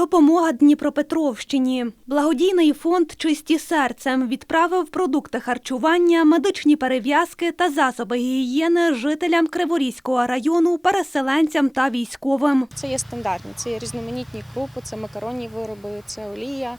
Допомога Дніпропетровщині. Благодійний фонд Чисті серцем відправив продукти харчування, медичні перев'язки та засоби гігієни жителям Криворізького району, переселенцям та військовим. Це є стандартні, це є різноманітні крупи, це макаронні вироби, це олія.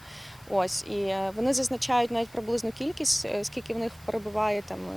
Ось і е, вони зазначають навіть приблизну кількість, е, скільки в них перебуває там е,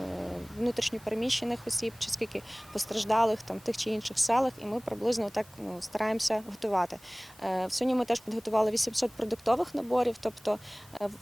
внутрішньо переміщених осіб, чи скільки постраждалих там тих чи інших селах, і ми приблизно так ну, стараємося готувати. Е, Сьогодні ми теж підготували 800 продуктових наборів. Тобто,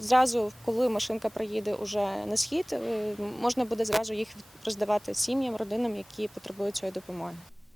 зразу, коли машинка приїде уже на схід, можна буде зразу їх роздавати сім'ям, родинам, які потребують цієї допомоги.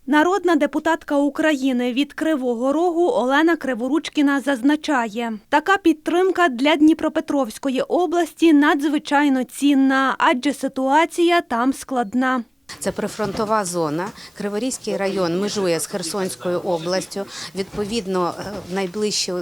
Народна депутатка України від Кривого Рогу Олена Криворучкіна зазначає, така підтримка для Дніпропетровської області надзвичайно цінна, адже ситуація там складна. Це прифронтова зона. Криворізький район межує з Херсонською областю. Відповідно, е, найближчі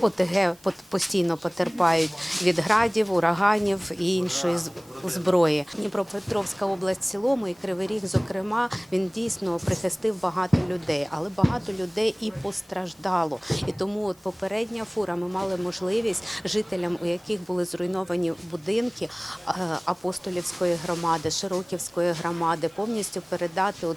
ОТГ постійно потерпають від градів, ураганів і іншої зброї. Дніпропетровська область в цілому і Кривий Ріг, зокрема, він дійсно прихистив багато людей, але багато людей і постраждало. І тому от попередня фура ми мали можливість жителям, у яких були зруйновані будинки е, апостолівської громади, Широківської громади, повністю передати от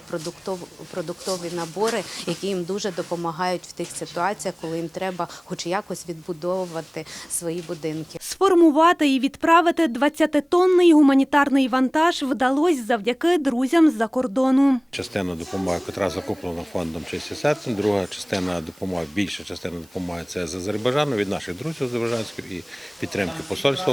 продуктов, продуктові набори, які їм дуже допомагають в тих ситуаціях, коли їм треба хоч якось відбудовувати свої будинки. Сформувати і відправити 20-тонний гуманітарний вантаж вдалося завдяки друзям з-за кордону. Частина допомоги, яка закуплена фондом «Чисті серцем», друга частина допомоги, більша частина допомоги це з Азербайджану від наших друзів азербайджанських і підтримки Посольства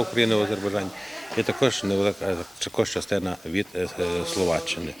України в Азербайджані. І також невелика також частина від е, е, Словаччини.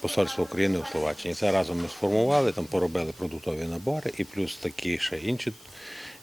Посольства України у Словаччині. Це разом ми сформували, там поробили продуктові набори і плюс такі ще інші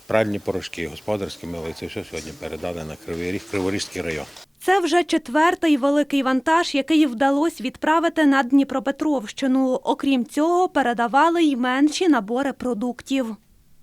пральні порошки, господарські мили. Це все сьогодні передали на Кривий Ріг, Криворізький район. Це вже четвертий великий вантаж, який вдалося відправити на Дніпропетровщину. Окрім цього, передавали й менші набори продуктів.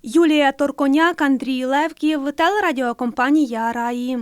Юлія Торконяк, Андрій Левків, телерадіокомпанія Раї.